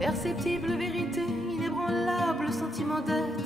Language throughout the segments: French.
Perceptible vérité, inébranlable sentiment d'être,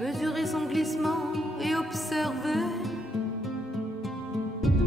mesurer son glissement et observer.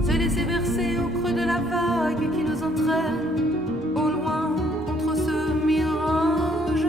Se laisser bercer au creux de la vague qui nous entraîne au loin contre ce mirage.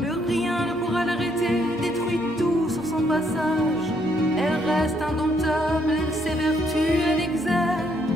Le rien ne pourra l'arrêter, détruit tout sur son passage. Elle reste indomptable, elle s'évertue, elle excelle.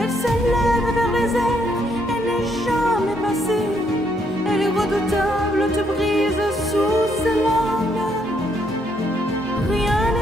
Elle s'élève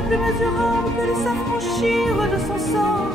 plus mesurable que de s'affranchir de son sort.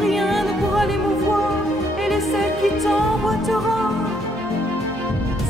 Rien ne pourra l'émouvoir, elle est celle qui t'emboîtera.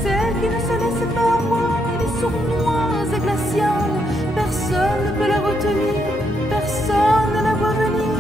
Celle qui ne se laisse pas voir, elle est et glaciale. Personne ne peut la retenir, personne ne la voit venir.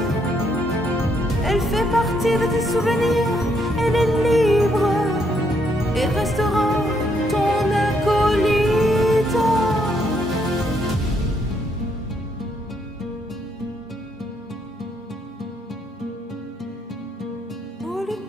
Elle fait partie de tes souvenirs, elle est libre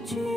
dream.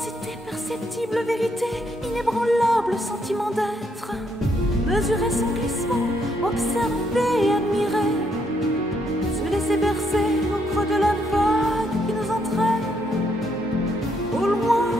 Immensité perceptible, vérité, inébranlable sentiment d'être. Mesurer son glissement, observer et admirer. Se laisser bercer au creux de la vague qui nous entraîne. Au loin,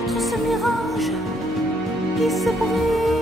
contre ce mirage qui se brise.